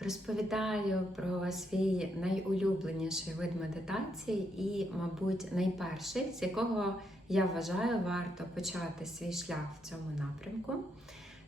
Розповідаю про свій найулюбленіший вид медитації і, мабуть, найперший, з якого я вважаю, варто почати свій шлях в цьому напрямку.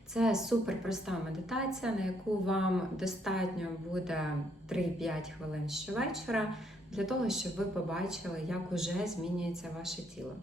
Це суперпроста медитація, на яку вам достатньо буде 3-5 хвилин щовечора для того, щоб ви побачили, як уже змінюється ваше тіло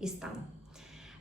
і стан.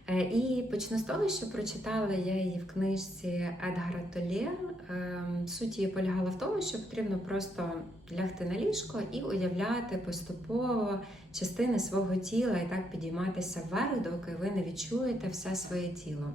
Е, І почну з того, що прочитала я її в книжці Едгара Толє. Ем, Суть її полягала в тому, що потрібно просто лягти на ліжко і уявляти поступово частини свого тіла і так підійматися вверх, доки ви не відчуєте все своє тіло.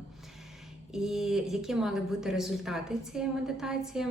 І які мали бути результати цієї медитації?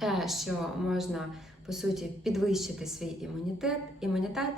Те, що можна по суті підвищити свій імунітет, імунітет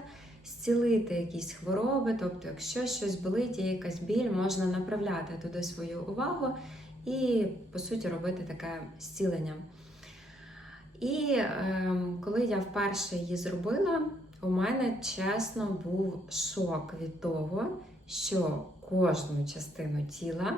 зцілити якісь хвороби, тобто, якщо щось болить, є якась біль, можна направляти туди свою увагу і, по суті, робити таке зцілення. І е, коли я вперше її зробила, у мене чесно був шок від того, що кожну частину тіла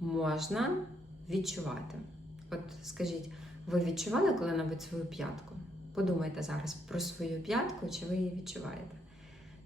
можна відчувати. От скажіть, ви відчували коли-небудь свою п'ятку? Подумайте зараз про свою п'ятку, чи ви її відчуваєте?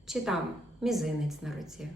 Чи там мізинець на руці?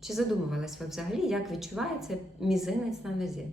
Чи задумувались ви взагалі, як відчувається мізинець на нозі?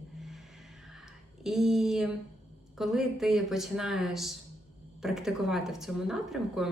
І коли ти починаєш практикувати в цьому напрямку,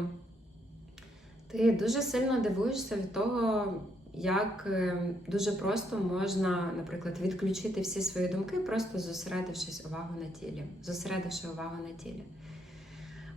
ти дуже сильно дивуєшся від того, як е, дуже просто можна, наприклад, відключити всі свої думки, просто зосередившись увагу на тілі, зосередивши увагу на тілі.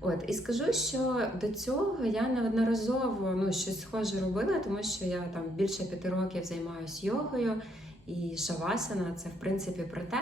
От, і скажу, що до цього я неодноразово ну, щось схоже робила, тому що я там більше п'яти років займаюся йогою, і шавасана це в принципі про те.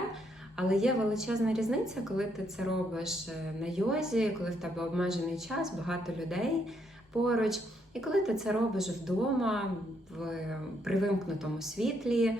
Але є величезна різниця, коли ти це робиш е, на йозі, коли в тебе обмежений час, багато людей поруч, і коли ти це робиш вдома, в привимкнутому світлі,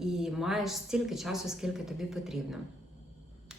і маєш стільки часу, скільки тобі потрібно.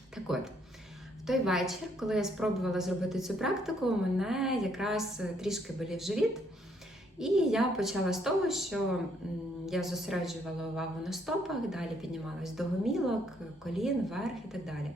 Так от. Той вечір, коли я спробувала зробити цю практику, у мене якраз трішки болів живіт. І я почала з того, що я зосереджувала увагу на стопах, далі піднімалась до гомілок, колін, вверх і так далі.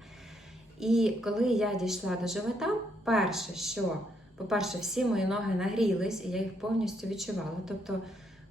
І коли я дійшла до живота, перше, що, по-перше, всі мої ноги нагрілись, і я їх повністю відчувала. Тобто,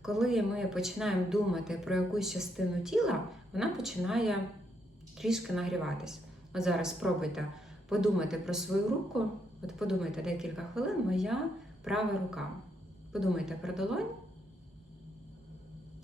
коли ми починаємо думати про якусь частину тіла, вона починає трішки нагріватись. От зараз спробуйте подумати про свою руку. От подумайте декілька хвилин, моя права рука. Подумайте про долонь.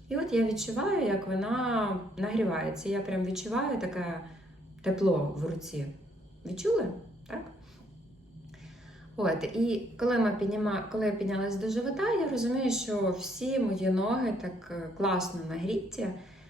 І от я відчуваю, як вона нагрівається. Я прям відчуваю таке тепло в руці. Відчули? Так? От, і коли, ми підніма... коли я піднялась до живота, я розумію, що всі мої ноги так е, класно нагріті.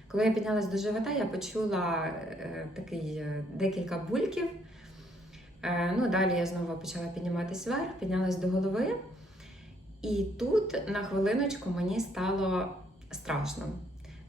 Коли я піднялась до живота, я почула е, такий е, декілька бульків. Е, ну, Далі я знову почала підніматися вверх, піднялась до голови. І тут на хвилиночку мені стало страшно,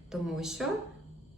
тому що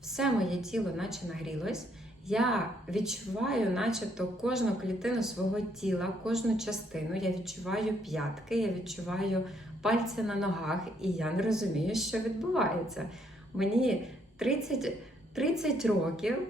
все моє тіло наче нагрілось. Я відчуваю, начебто, кожну клітину свого тіла, кожну частину. Я відчуваю п'ятки, я відчуваю пальці на ногах, і я не розумію, що відбувається. Мені 30, 30 років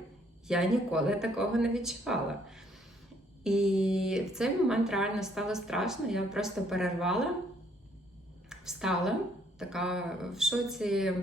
я ніколи такого не відчувала. І в цей момент реально стало страшно. Я просто перервала, встала, така в шоці,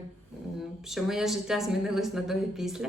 що моє життя змінилось на до і після.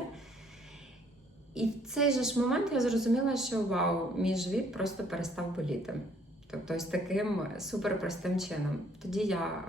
І в цей же ж момент я зрозуміла, що вау, мій живіт просто перестав боліти. Тобто, ось таким суперпростим чином. Тоді я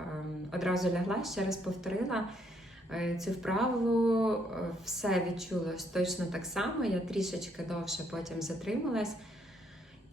одразу лягла, ще раз повторила е, цю вправу, е, все відчулось точно так само. Я трішечки довше потім затрималась.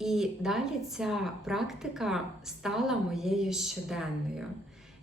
І далі ця практика стала моєю щоденною.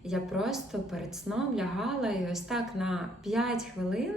Я просто перед сном лягала і ось так на 5 хвилин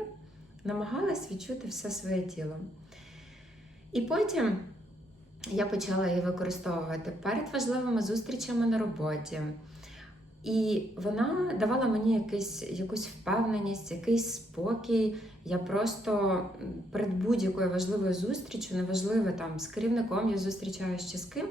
намагалась відчути все своє тіло. І потім я почала її використовувати перед важливими зустрічами на роботі. І вона давала мені якийсь, якусь впевненість, якийсь спокій. Я просто перед будь-якою важливою зустрічю, неважливо там з керівником я зустрічаюся чи з ким,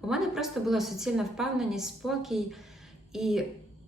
у мене просто була суцільна впевненість, спокій. І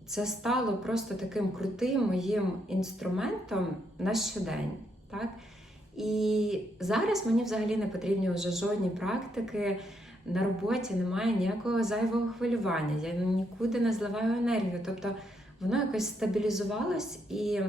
це стало просто таким крутим моїм інструментом на щодень. Так? І зараз мені взагалі не потрібні вже жодні практики. На роботі немає ніякого зайвого хвилювання, я нікуди не зливаю енергію. Тобто воно якось стабілізувалось і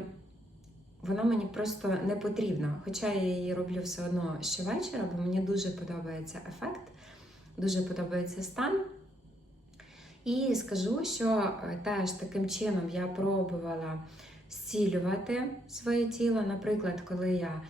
вона мені просто не потрібна. Хоча я її роблю все одно щовечора, бо мені дуже подобається ефект, дуже подобається стан. І скажу, що е, теж таким чином я пробувала зцілювати своє тіло. Наприклад, коли я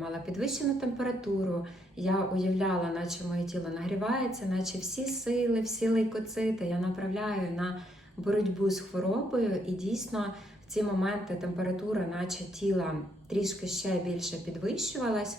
мала підвищену температуру, я уявляла, наче моє тіло нагрівається, наче всі сили, всі лейкоцити я направляю на боротьбу з хворобою, і дійсно в ці моменти температура, наче тіла трішки ще більше підвищувалась,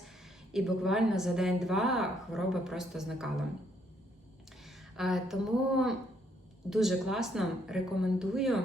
і буквально за день-два хвороба просто зникала. Е, Тому дуже класно рекомендую.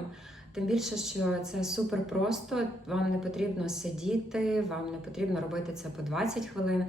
Тим більше, що це супер просто, вам не потрібно сидіти, вам не потрібно робити це по 20 хвилин,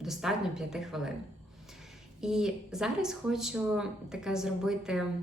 достатньо 5 хвилин. І зараз хочу таке зробити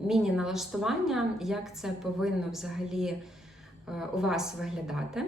міні-налаштування, як це повинно взагалі е, у вас виглядати.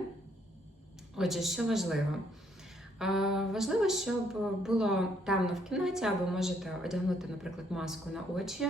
Отже, що важливо? Е, Важливо, щоб було темно в кімнаті, або можете одягнути, наприклад, маску на очі,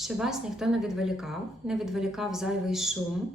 щоб вас ніхто не відволікав, не відволікав зайвий шум.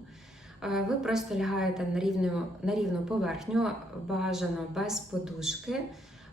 Е, Ви просто лягаєте на рівну, на рівну поверхню, бажано без подушки,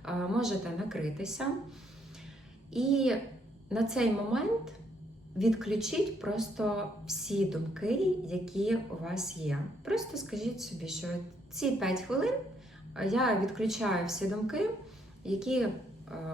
Е, можете накритися. І на цей момент відключіть просто всі думки, які у вас є. Просто скажіть собі, що ці 5 хвилин я відключаю всі думки, які е,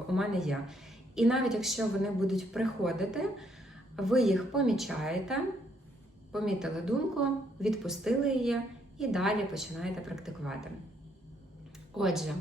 у мене є. І навіть якщо вони будуть приходити, ви їх помічаєте, помітили думку, відпустили її і далі починаєте практикувати. Отже,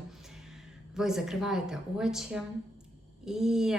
ви закриваєте очі і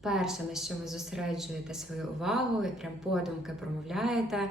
перше, на що ви зосереджуєте свою увагу, і прям подумки промовляєте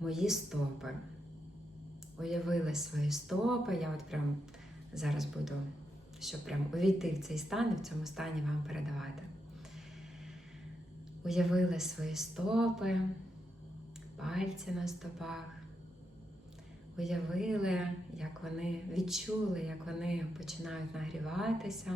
мої стопи. Уявили свої стопи. Я от прям зараз буду, щоб прям увійти в цей стан і в цьому стані вам передавати. Уявили свої стопи, пальці на стопах. Уявили, як вони відчули, як вони починають нагріватися.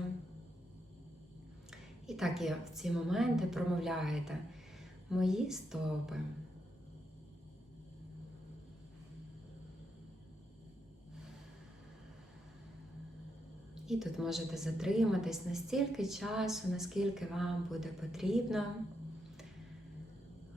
І так і в ці моменти промовляєте мої стопи. І тут можете затриматись настільки часу, наскільки вам буде потрібно.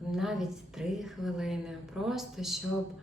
Навіть три хвилини, просто щоб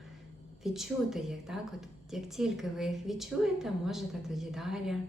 відчути їх. Так? От, як тільки ви їх відчуєте, можете тоді далі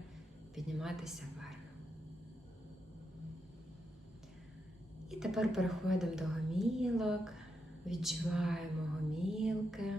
підніматися вверх. І тепер переходимо до гомілок, відчуваємо гомілки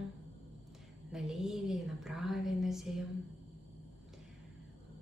на лівій, на правій нозі.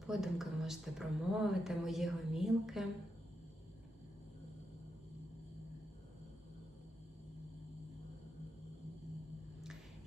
Подумки можете промовити мої гомілки.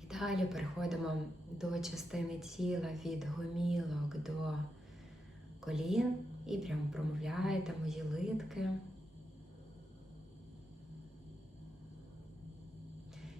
І далі переходимо до частини тіла від гомілок до колін і прямо промовляєте мої литки.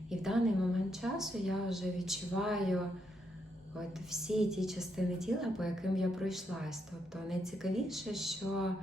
І в даний момент часу я вже відчуваю от всі ті частини тіла, по яким я пройшлась. Тобто найцікавіше, що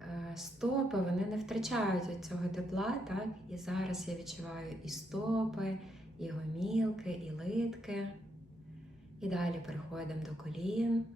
е, стопи вони не втрачають цього тепла, так? І зараз я відчуваю і стопи, і гомілки, і литки. І далі переходимо до колін.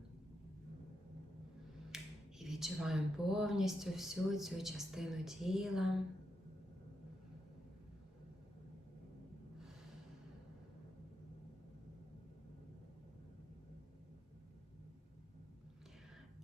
І відчуваємо повністю всю цю частину тіла.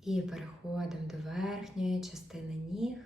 І переходимо до верхньої частини ніг,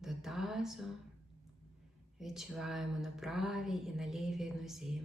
до тазу. Відчуваємо на правій і на лівій нозі.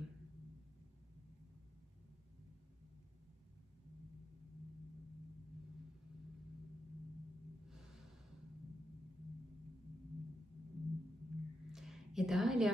І далі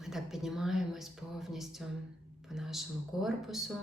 ми так піднімаємось повністю по нашому корпусу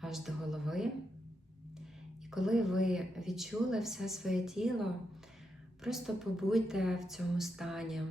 аж до голови. І коли ви відчули все своє тіло, просто побудьте в цьому стані.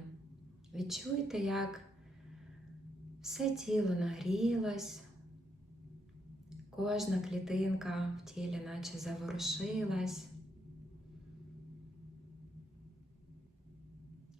Відчуйте, як Все тіло нагрілось, кожна клітинка в тілі наче заворушилась.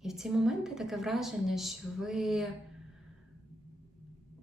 І в ці моменти таке враження, що ви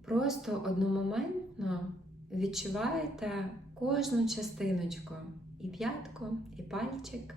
просто одномоментно відчуваєте кожну частиночку. І п'ятку, і пальчик,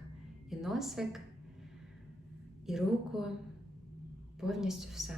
і носик, і руку, повністю все.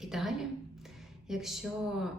І далі, якщо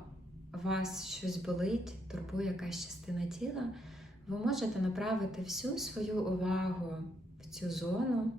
вас щось болить, турбує якась частина тіла, ви можете направити всю свою увагу в цю зону,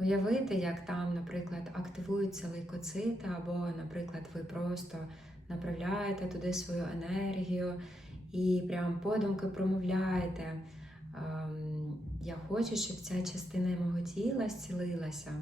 уявити, як там, наприклад, активуються лейкоцити, або, наприклад, ви просто направляєте туди свою енергію і прям подумки промовляєте. Я хочу, щоб ця частина мого тіла зцілилася.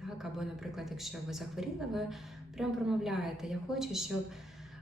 Так? Або, наприклад, якщо ви захворіли, ви прям промовляєте, я хочу, щоб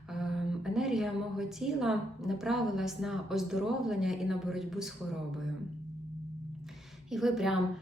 ем, енергія мого тіла направилась на оздоровлення і на боротьбу з хворобою. І ви прям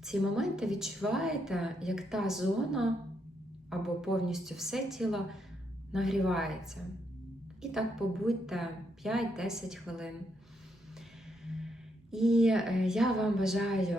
в ці моменти відчуваєте, як та зона або повністю все тіло нагрівається. І так побудьте 5-10 хвилин. І е, я вам бажаю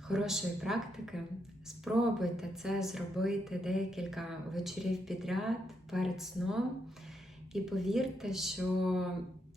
хорошої практики. Спробуйте це зробити декілька вечорів підряд перед сном. І повірте, що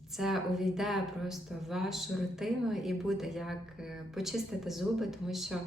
це увійде просто в вашу рутину і буде як е, почистити зуби, тому що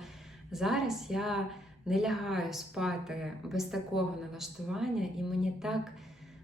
зараз я не лягаю спати без такого налаштування, і мені так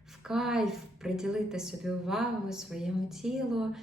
в кайф приділити собі увагу своєму тілу,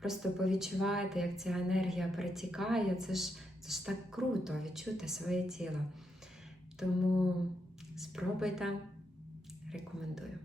просто повідчуваєте, як ця енергія перетікає. Це ж, це ж так круто відчути своє тіло. Тому спробуйте, рекомендую.